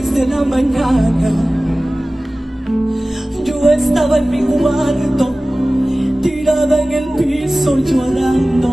3 de la mañana. Yo estaba en mi cuarto tirada en el piso llorando.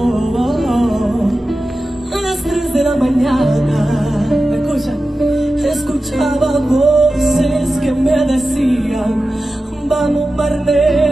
A las 3 de la mañana escucha escuchaba voces que me decían vamos Marnelis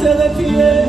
puse de pie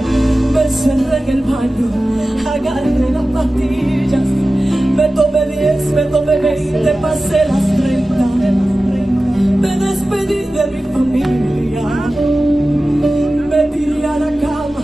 me encerré en el baño agarré las pastillas me tomé 10, me tomé 20 pasé las 30 me despedí de mi familia me tiré a la cama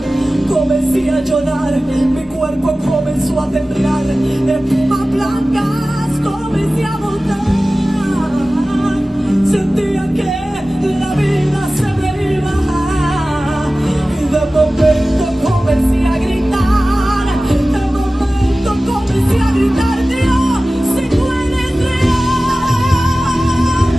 comencé a llorar mi cuerpo comenzó a temblar espumas blancas comencé a botar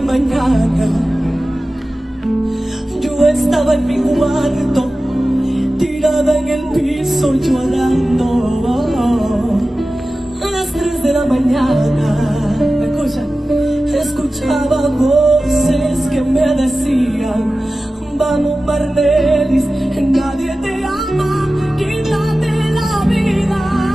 mañana. Yo estaba en mi cuarto tirada en el piso llorando. A las 3 de la mañana escucha escuchaba voces que me decían vamos Marnelis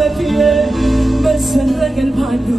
de pie, me encerré en el baño,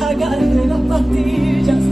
agarré las pastillas,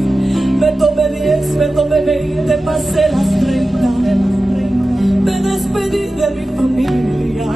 me tomé 10, me tomé 20, pasé las 30, me despedí de mi familia,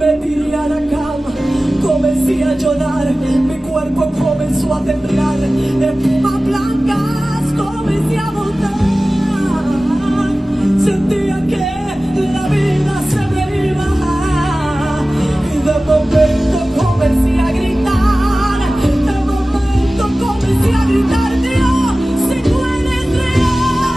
me tiré a la cama, comencé a llorar, mi cuerpo comenzó a temblar, espumas blancas comencé a botar.